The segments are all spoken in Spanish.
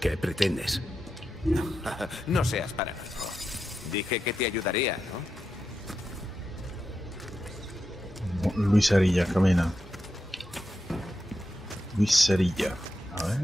¿Qué pretendes? no seas paranoico. Dije que te ayudaría, ¿no? Luis Cerilla, camina. Luis Cerilla. A ver.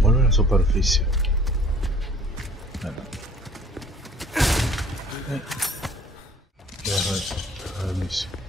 Vuelve a la superficie. Bueno. Eh. No,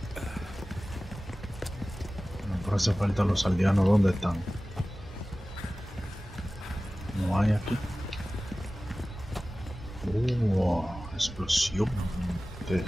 hace falta los aldeanos. ¿Dónde están? No hay aquí. Uh, explosión. Eh,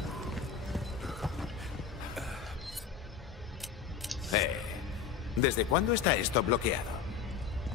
¿Desde cuándo está esto bloqueado?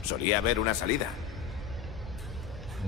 Solía haber una salida.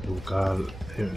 Buscar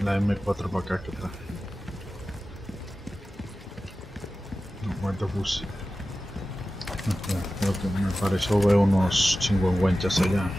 la M4 para acá que está. No, cuánto puse. Creo que me pareció ver unos chingüengüenchas allá.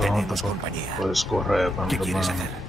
Tenemos compañía. Puedes correr, ¿Qué quieres hacer?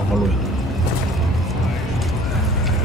Vamos, vamos, Luis.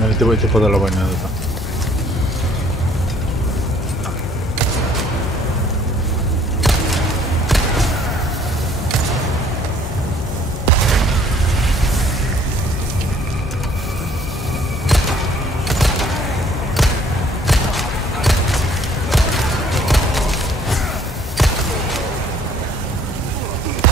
Mira, te voy a para la vaina de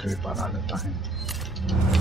que no hay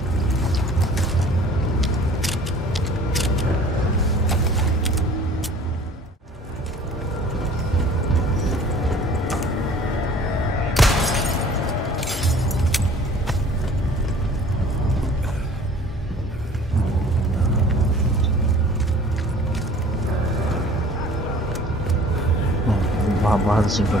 ağzı için koy.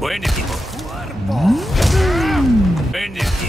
Buen equipo. Buen equipo.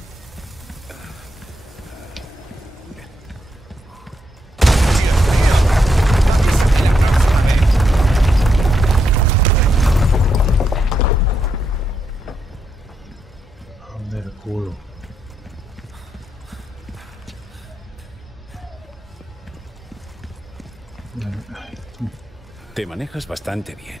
Te manejas bastante bien.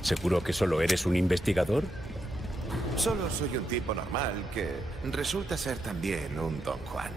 ¿Seguro que solo eres un investigador? Solo soy un tipo normal que resulta ser también un Don Juan.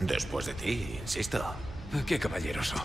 Después de ti, insisto. Qué caballeroso.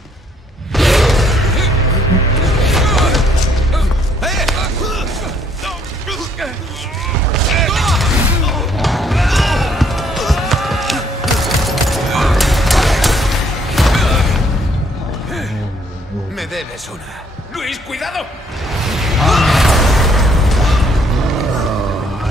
Me debes una. ¡Luis, cuidado!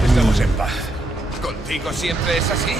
Estamos en paz. ¿Contigo siempre es así?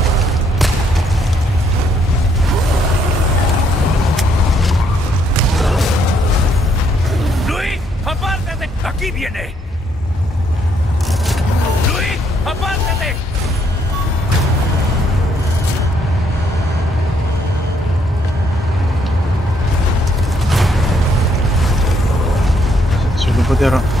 Soy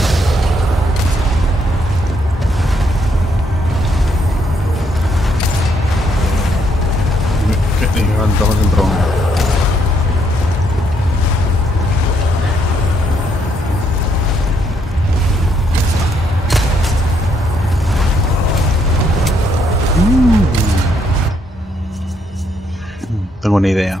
Tengo una idea.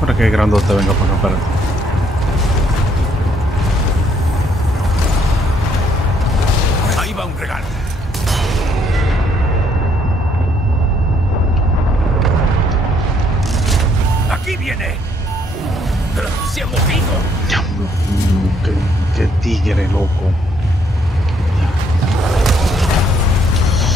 Para que grandote venga para acá, espérate.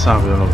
Sabio, loco.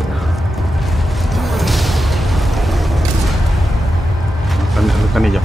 Can- la canilla.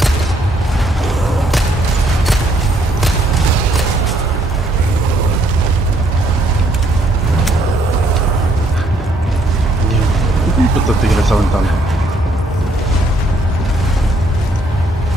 Ya, ¿Cómo estos tigres saben tanto?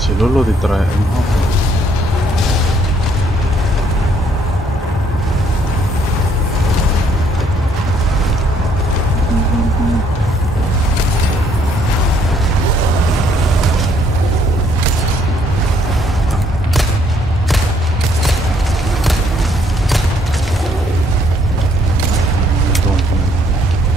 si no lo distraemos.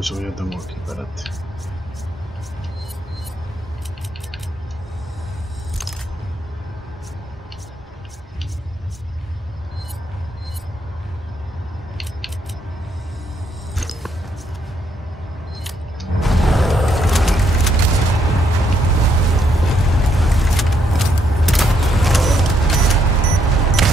Que yo tengo aquí, espérate.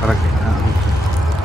Para que.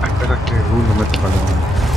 Ah, espera que uno mete para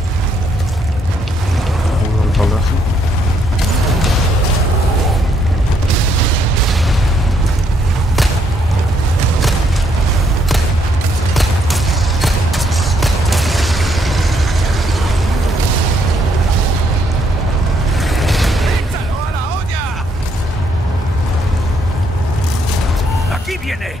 ¡Aquí viene!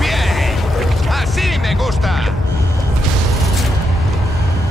¡Bien! ¡Así me gusta!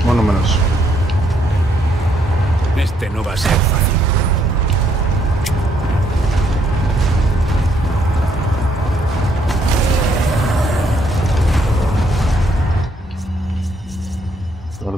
Bueno, menos. Este no va a ser fácil.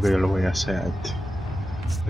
Que yo lo voy a hacer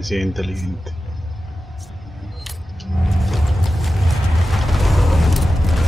a este. Así de inteligente.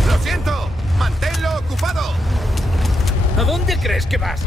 ¡Lo siento! ¡Manténlo ocupado! ¿A dónde crees que vas?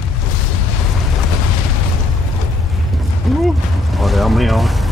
Oh, Dios mío.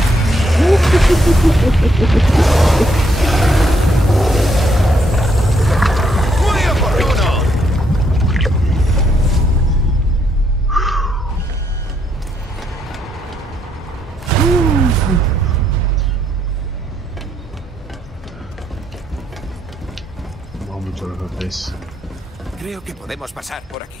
Creo que podemos pasar por aquí.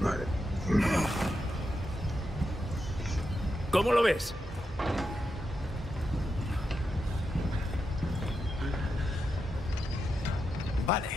Vale. ¿Cómo lo ves? Vale.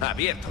Abierto.